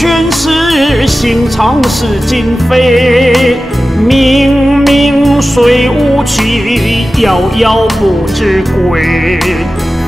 全是心肠是今非，明明虽无趣，遥遥不知归。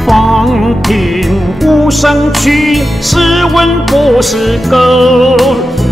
放平无声曲，试问不是歌。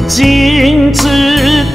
今知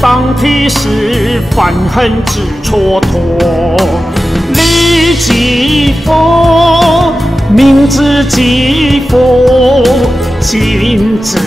当体是犯恨之蹉跎。理即佛，明知即佛。今之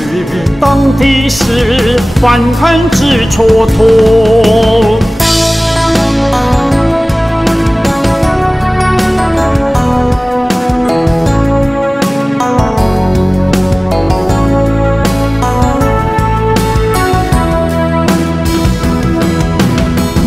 当体是犯恨之蹉跎。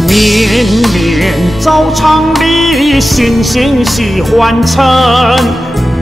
年年早场里，心心喜欢称。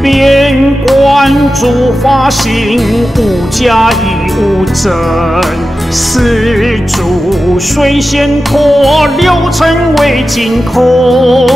边关诸法行，无假亦无真。丝竹水仙托，六尘未尽空。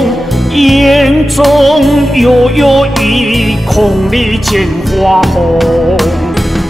眼中悠悠一空里见花红。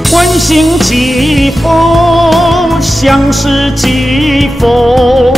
关心几否？相识几否？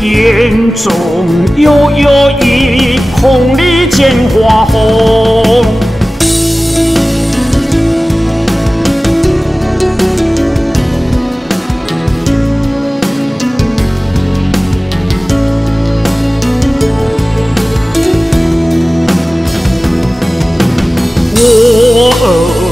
眼中悠悠一空里见花红。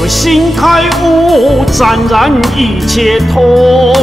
心开悟，湛然一切通。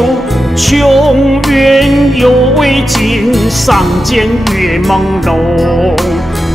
穷远犹未尽，上见月朦胧。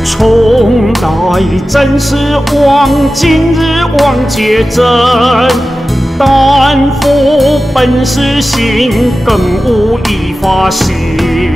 从来真是妄，今日妄皆真。但复本是心，更无一法心。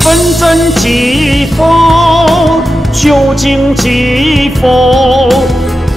分真即否？究竟几否？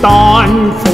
但复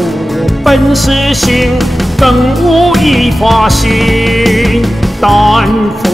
是心，更无一法心。但复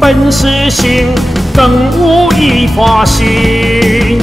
本是心，更无一法心。